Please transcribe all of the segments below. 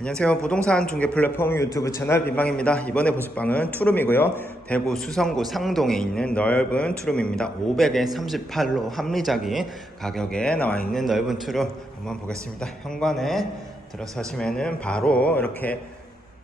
안녕하세요. 부동산 중개 플랫폼 유튜브 채널 빈방입니다. 이번에 보실 방은 투룸이고요. 대구 수성구 상동에 있는 넓은 투룸입니다. 500에 38로 합리적인 가격에 나와 있는 넓은 투룸 한번 보겠습니다. 현관에 들어서시면은 바로 이렇게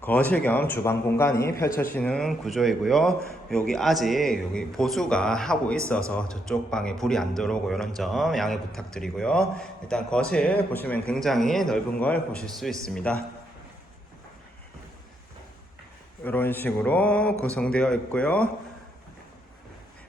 거실 겸 주방 공간이 펼쳐지는 구조이고요. 여기 아직 여기 보수가 하고 있어서 저쪽 방에 불이 안 들어오고 이런 점 양해 부탁드리고요. 일단 거실 보시면 굉장히 넓은 걸 보실 수 있습니다. 이런 식으로 구성되어 있고요.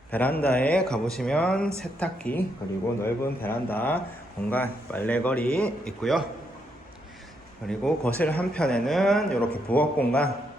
베란다에 가보시면 세탁기 그리고 넓은 베란다 공간 빨래거리 있고요. 그리고 거실 한편에는 이렇게 부엌 공간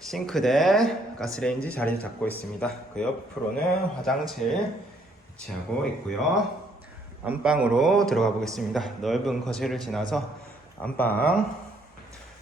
싱크대 가스레인지 자리를 잡고 있습니다. 그 옆으로는 화장실 위치하고 있고요. 안방으로 들어가 보겠습니다. 넓은 거실을 지나서 안방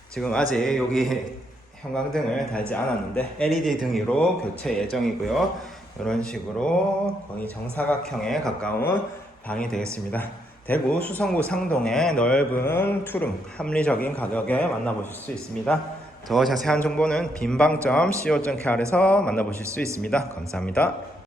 지금 아직 여기 형광등을 달지 않았는데 LED 등으로 교체 예정이고요. 이런 식으로 거의 정사각형에 가까운 방이 되겠습니다. 대구 수성구 상동의 넓은 투룸 합리적인 가격에 만나보실 수 있습니다. 더 자세한 정보는 빈방점 co.kr에서 만나보실 수 있습니다. 감사합니다.